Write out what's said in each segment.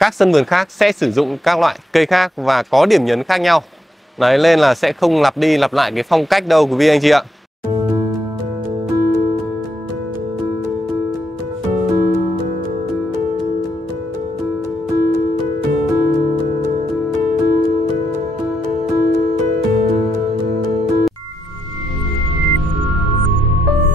các sân vườn khác sẽ sử dụng các loại cây khác và có điểm nhấn khác nhau. Đấy, nên là sẽ không lặp đi lặp lại cái phong cách đâu quý vị anh chị ạ.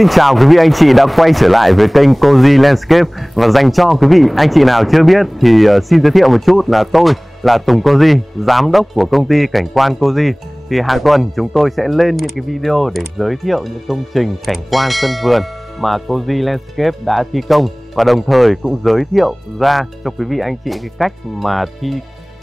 Xin chào quý vị anh chị đã quay trở lại với kênh Cozy Landscape. Và dành cho quý vị anh chị nào chưa biết thì ờ, xin giới thiệu một chút là tôi là Tùng Cozy, giám đốc của công ty cảnh quan Cozy. Thì hàng tuần chúng tôi sẽ lên những cái video để giới thiệu những công trình cảnh quan sân vườn mà Cozy Landscape đã thi công. Và đồng thời cũng giới thiệu ra cho quý vị anh chị cái cách mà thi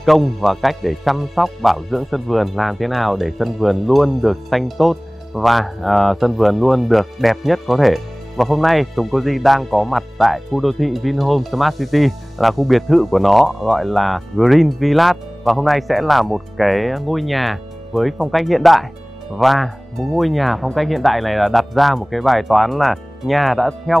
công và cách để chăm sóc bảo dưỡng sân vườn làm thế nào để sân vườn luôn được xanh tốt và uh, sân vườn luôn được đẹp nhất có thể. Và hôm nay Tùng Cozy đang có mặt tại khu đô thị Vinhome Smart City là khu biệt thự của nó gọi là Green Village. Và hôm nay sẽ là một cái ngôi nhà với phong cách hiện đại. Và một ngôi nhà phong cách hiện đại này là đặt ra một cái bài toán là nhà đã theo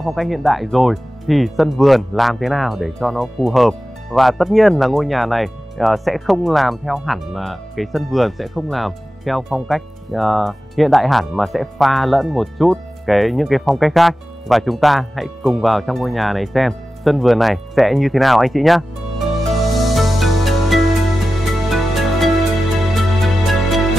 phong cách hiện đại rồi thì sân vườn làm thế nào để cho nó phù hợp. Và tất nhiên là ngôi nhà này uh, sẽ không làm theo hẳn uh, cái sân vườn sẽ không làm theo phong cách uh, hiện đại hẳn mà sẽ pha lẫn một chút cái những cái phong cách khác. Và chúng ta hãy cùng vào trong ngôi nhà này xem sân vườn này sẽ như thế nào anh chị nhé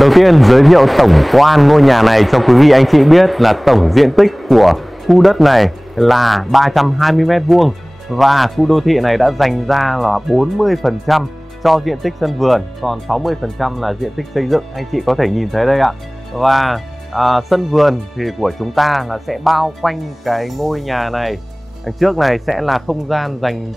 Đầu tiên giới thiệu tổng quan ngôi nhà này cho quý vị anh chị biết là tổng diện tích của khu đất này là 320 m vuông và khu đô thị này đã dành ra là 40% cho diện tích sân vườn còn 60% là diện tích xây dựng. Anh chị có thể nhìn thấy đây ạ. Và à, sân vườn thì của chúng ta là sẽ bao quanh cái ngôi nhà này. Đằng trước này sẽ là không gian dành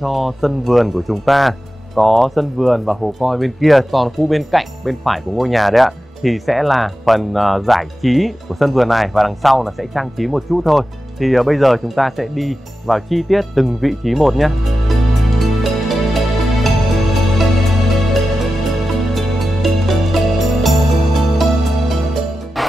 cho sân vườn của chúng ta. Có sân vườn và hồ coi bên kia còn khu bên cạnh bên phải của ngôi nhà đấy ạ thì sẽ là phần ờ, giải trí của sân vườn này và đằng sau là sẽ trang trí một chút thôi. Thì ờ, bây giờ chúng ta sẽ đi vào chi tiết từng vị trí một nhé.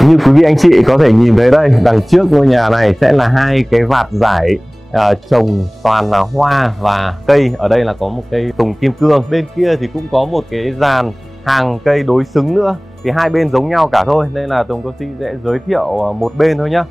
Như quý vị anh chị có thể nhìn thấy đây đằng trước ngôi nhà này sẽ là hai cái vạt giải à, trồng toàn là hoa và cây. Ở đây là có một cây tùng kim cương bên kia thì cũng có một cái dàn hàng cây đối xứng nữa thì hai bên giống nhau cả thôi, nên là Tùng Cosi sẽ giới thiệu ờ, một bên thôi nhá.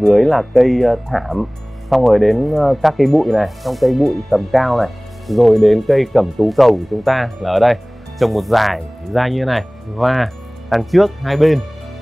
Dưới là cây ờ, thảm, xong rồi đến ờ, các cây bụi này, trong cây bụi tầm cao này, rồi đến cây cẩm tú cầu của chúng ta là ở đây. Trồng một dải ra như này, và đằng trước hai bên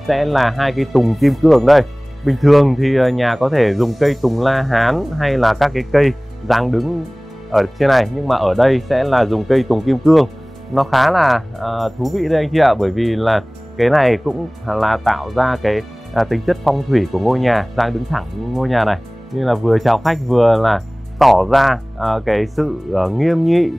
sẽ là hai cây tùng kim cương đây. Bình thường thì nhà có thể dùng cây tùng la hán hay là các cái cây dáng đứng ở trên này nhưng mà ở đây sẽ là dùng cây tùng kim cương. Nó khá là à, thú vị đây anh chị ạ bởi vì là cái này cũng là tạo ra cái à, tính chất phong thủy của ngôi nhà đang đứng thẳng ngôi nhà này. Như là vừa chào khách vừa là tỏ ra à, cái sự à, nghiêm nghị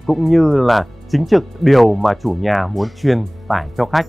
cũng như là chính trực điều mà chủ nhà muốn truyền tải cho khách.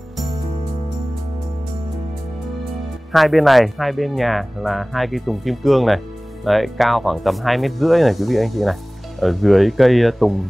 Hai bên này hai bên nhà là hai cây tùng kim cương này. Đấy cao khoảng tầm hai mét rưỡi này quý vị anh chị này ở dưới cây ờ, tùng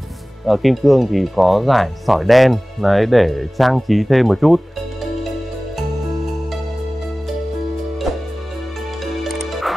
uh, kim cương thì có giải sỏi đen đấy để trang trí thêm một chút.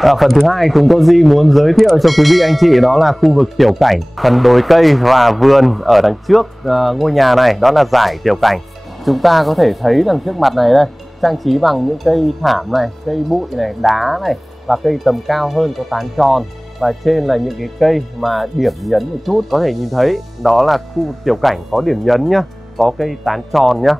À, phần thứ hai chúng tôi Di muốn giới thiệu cho quý vị anh chị đó là khu vực tiểu cảnh phần đồi cây và vườn ở đằng trước uh, ngôi nhà này đó là giải tiểu cảnh. Chúng ta có thể thấy đằng trước mặt này đây trang trí bằng những cây thảm này cây bụi này đá này và cây tầm cao hơn có tán tròn và trên là những cái cây mà điểm nhấn một chút có thể nhìn thấy đó là khu tiểu cảnh có điểm nhấn nhá có cây tán tròn nhá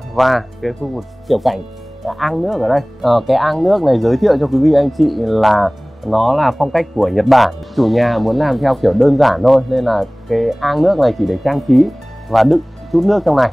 và cái khu vực tiểu cảnh à, ang nước ở đây. À, cái ang nước này giới thiệu cho quý vị anh chị là nó là phong cách của Nhật Bản. Chủ nhà muốn làm theo kiểu đơn giản thôi nên là cái ang nước này chỉ để trang trí và đựng chút nước trong này.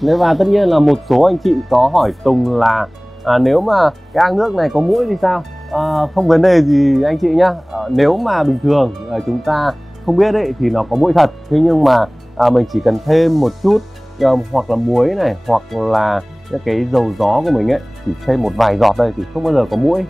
Nếu và tất nhiên là một số anh chị có hỏi Tùng là à, nếu mà cái ang nước này có mũi thì sao? À, không vấn đề gì anh chị nhá. À, nếu mà bình thường à, chúng ta không biết ấy thì nó có mũi thật. Thế nhưng mà à, mình chỉ cần thêm một chút à, hoặc là muối này hoặc là cái dầu gió của mình ấy chỉ thêm một vài giọt đây thì không bao giờ có mũi.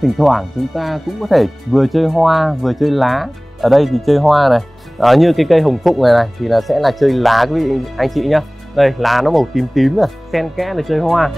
Thỉnh thoảng chúng ta cũng có thể vừa chơi hoa vừa chơi lá. Ở đây thì chơi hoa này. À, như cái cây hồng phụng này này thì là sẽ là chơi lá quý vị anh chị nhá đây, lá nó màu tím tím rồi sen kẽ để chơi hoa.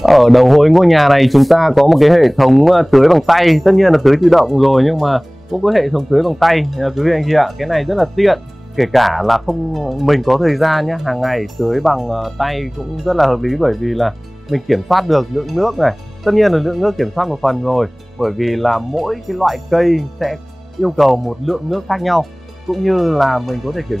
Ở đầu hối ngôi nhà này chúng ta có một cái hệ thống ờ, tưới bằng tay. Tất nhiên là tưới tự động rồi, nhưng mà cũng có hệ thống tưới bằng tay. Ờ, quý vị anh chị ạ, cái này rất là tiện, kể cả là không, mình có thời gian nhé hàng ngày tưới bằng ờ, tay cũng rất là hợp lý bởi vì là mình kiểm soát được lượng nước này. Tất nhiên là lượng nước kiểm soát một phần rồi, bởi vì là mỗi cái loại cây sẽ yêu cầu một lượng nước khác nhau. Cũng như là mình có thể kiểm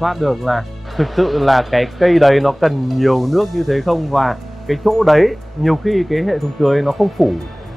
soát được là thực sự là cái cây đấy nó cần nhiều nước như thế không và cái chỗ đấy nhiều khi cái hệ thống tưới nó không phủ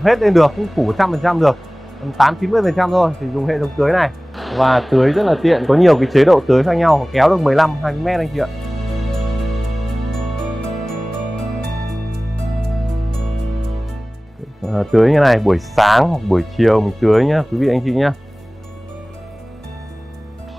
hết lên được, không phủ trăm phần trăm được. 8 90 phần trăm thôi thì dùng hệ thống tưới này. Và tưới rất là tiện, có nhiều cái chế độ tưới khác nhau, kéo được 15 20 mét anh chị ạ. Ờ, tưới như này, buổi sáng hoặc buổi chiều mình tưới nhá, quý vị anh chị nhá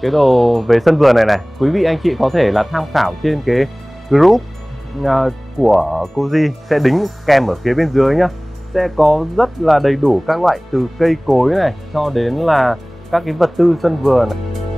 cái đồ về sân vườn này này, quý vị anh chị có thể là tham khảo trên cái group à, của cô Di sẽ đính kèm ở phía bên dưới nhá sẽ có rất là đầy đủ các loại từ cây cối này cho đến là các cái vật tư sân vườn này.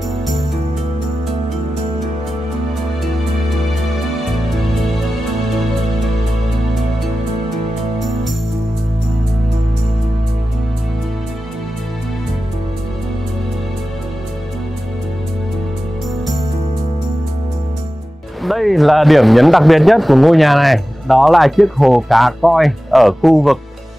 Đây là điểm nhấn đặc biệt nhất của ngôi nhà này. Đó là chiếc hồ cá coi ở khu vực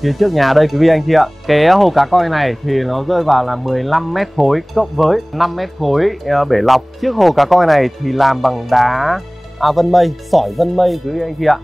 phía trước nhà đây quý vị anh chị ạ. Cái hồ cá coi này thì nó rơi vào là 15 mét khối cộng với 5 mét khối ờ, bể lọc. Chiếc hồ cá coi này thì làm bằng đá à, vân mây sỏi vân mây quý vị anh chị ạ.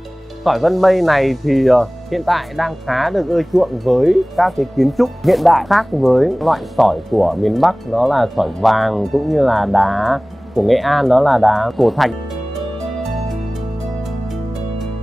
Sỏi vân mây này thì ờ, hiện tại đang khá được ưa chuộng với các cái kiến trúc hiện đại khác với loại sỏi của miền Bắc. Đó là sỏi vàng cũng như là đá của Nghệ An đó là đá cổ thạch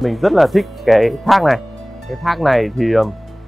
mình rất là thích cái thác này. Cái thác này thì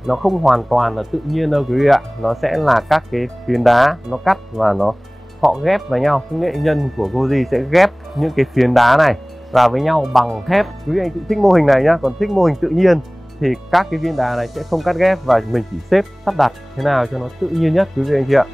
nó không hoàn toàn là tự nhiên đâu quý vị ạ. Nó sẽ là các cái phiến đá, nó cắt và nó họ ghép vào nhau. Cái nghệ nhân của Goji sẽ ghép những cái phiến đá này vào với nhau bằng thép. Quý anh chị thích mô hình này nhá. Còn thích mô hình tự nhiên thì các cái viên đá này sẽ không cắt ghép và mình chỉ xếp sắp đặt thế nào cho nó tự nhiên nhất, quý vị anh chị ạ.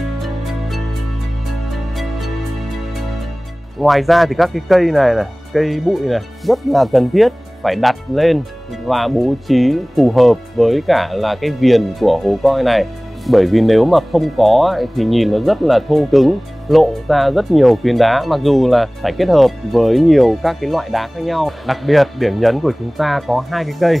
Ngoài ra thì các cái cây này này, cây bụi này rất là cần thiết, phải đặt lên và bố trí phù hợp với cả là cái viền của hố coi này. Bởi vì nếu mà không có thì nhìn nó rất là thô cứng, lộ ra rất nhiều phiến đá, mặc dù là phải kết hợp với nhiều các cái loại đá khác nhau. Đặc biệt, điểm nhấn của chúng ta có hai cái cây.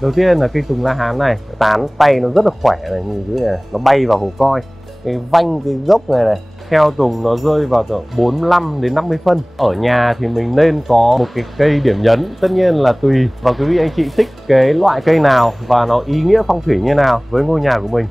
Đầu tiên là cây tùng la hán này, tán tay nó rất là khỏe này, nhìn dưới này nó bay vào hồ coi. Cái vanh, cái gốc này này theo Tùng nó rơi vào tầm 45 đến 50 phân. Ở nhà thì mình nên có một cái cây điểm nhấn. Tất nhiên là tùy vào quý vị anh chị thích cái loại cây nào và nó ý nghĩa phong thủy như nào với ngôi nhà của mình.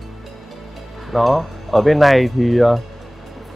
Đó, ở bên này thì ờ,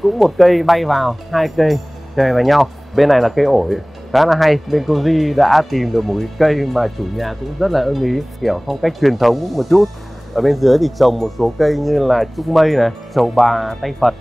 cũng một cây bay vào, hai cây chè vào nhau. Bên này là cây ổi, khá là hay. Bên cô di đã tìm được một cái cây mà chủ nhà cũng rất là ưng ý, kiểu phong cách truyền thống một chút. Ở bên dưới thì trồng một số cây như là trúc mây này, trầu bà, tay phật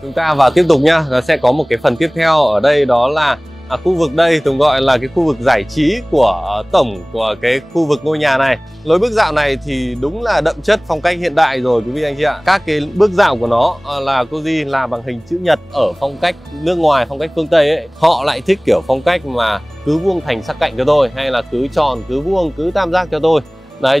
chúng ta vào tiếp tục nhá. Nó sẽ có một cái phần tiếp theo ở đây đó là à, khu vực đây Tùng gọi là cái khu vực giải trí của tổng của cái khu vực ngôi nhà này. Lối bước dạo này thì đúng là đậm chất phong cách hiện đại rồi quý vị anh chị ạ. Các cái bước dạo của nó ờ, là cô di làm bằng hình chữ nhật ở phong cách nước ngoài phong cách phương Tây ấy. Họ lại thích kiểu phong cách mà cứ vuông thành sắc cạnh cho tôi hay là cứ tròn cứ vuông cứ tam giác cho tôi. Đấy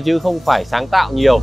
chứ không phải sáng tạo nhiều.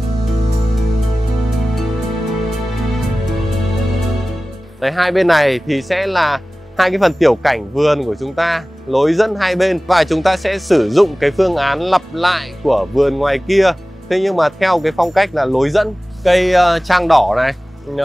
Đấy, hai bên này thì sẽ là hai cái phần tiểu cảnh vườn của chúng ta lối dẫn hai bên. Và chúng ta sẽ sử dụng cái phương án lặp lại của vườn ngoài kia. Thế nhưng mà theo cái phong cách là lối dẫn cây uh, trang đỏ này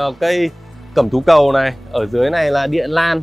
uh, cây cẩm tú cầu này ở dưới này là địa lan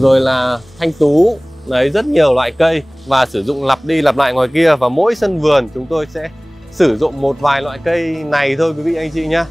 rồi là thanh tú. Đấy rất nhiều loại cây. Và sử dụng lặp đi lặp lại ngoài kia. Và mỗi sân vườn chúng tôi sẽ sử dụng một vài loại cây này thôi quý vị anh chị nhé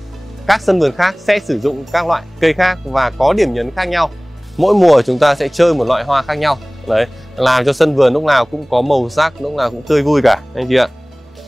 các sân vườn khác sẽ sử dụng các loại cây khác và có điểm nhấn khác nhau. Mỗi mùa chúng ta sẽ chơi một loại hoa khác nhau. Đấy làm cho sân vườn lúc nào cũng có màu sắc lúc nào cũng tươi vui cả anh chị ạ.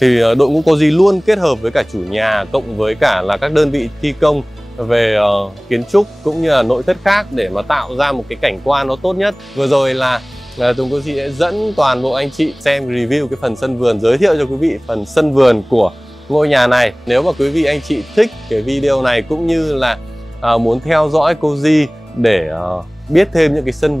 Thì ờ, đội ngũ Cozy luôn kết hợp với cả chủ nhà cộng với cả là các đơn vị thi công về uh, kiến trúc cũng như là nội thất khác để mà tạo ra một cái cảnh quan nó tốt nhất. Vừa rồi là là Tùng Cozy sẽ dẫn toàn bộ anh chị xem review cái phần sân vườn giới thiệu cho quý vị phần sân vườn của ngôi nhà này. Nếu mà quý vị anh chị thích cái video này cũng như là à, muốn theo dõi cô di để à, biết thêm những cái sân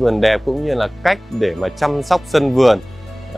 vườn đẹp cũng như là cách để mà chăm sóc sân vườn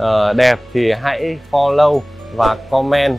à, đẹp thì hãy follow và comment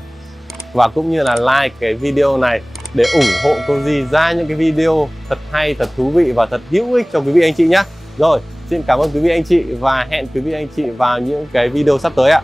và cũng như là like cái video này để ủng hộ cô di ra những cái video thật hay, thật thú vị và thật hữu ích cho quý vị anh chị nhé. Rồi, xin cảm ơn quý vị anh chị và hẹn quý vị anh chị vào những cái video sắp tới ạ.